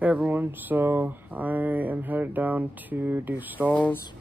Hey everyone, so I am headed down to do stalls.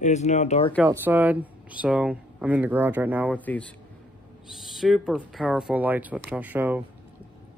It is now dark outside, so I'm in the garage right now with these super powerful lights, which I'll show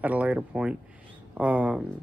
at a later point. Um,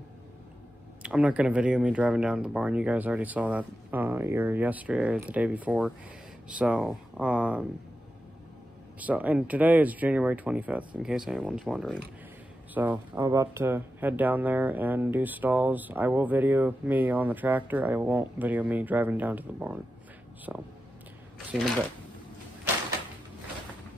I'm not going to video me driving down to the barn. You guys already saw that uh, either yesterday or the day before. So, um, so, and today is January 25th, in case anyone's wondering. So I'm about to head down there and do stalls. I will video me on the tractor. I won't video me driving down to the barn. So, see you in a bit.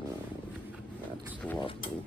Uh, that's lovely.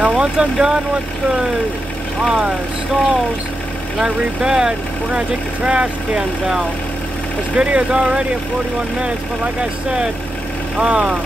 Now once I'm done with the uh, stalls and I rebed, we're gonna take the trash cans out. This video is already at 41 minutes, but like I said, uh,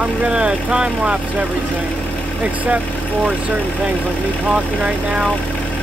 I'm gonna time lapse everything except for certain things like me talking right now,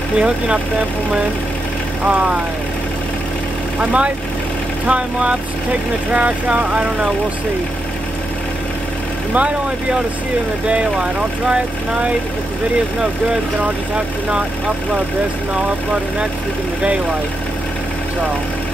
me hooking up the implement. Uh, I might time lapse taking the trash out. I don't know. We'll see. You might only be able to see it in the daylight. I'll try it tonight. If the video's no good, then I'll just have to not upload this, and I'll upload it next week in the daylight. So.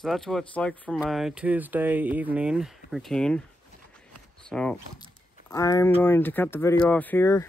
So that's what it's like for my Tuesday evening routine. So I'm going to cut the video off here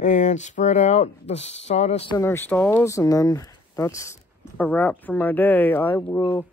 and spread out the sawdust in their stalls and then that's a wrap for my day. I will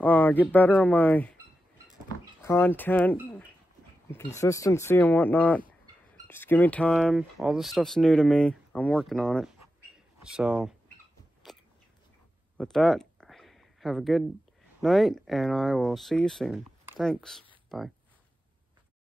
uh, get better on my content and consistency and whatnot. Just give me time. All this stuff's new to me. I'm working on it. So, with that, have a good night and I will see you soon. Thanks.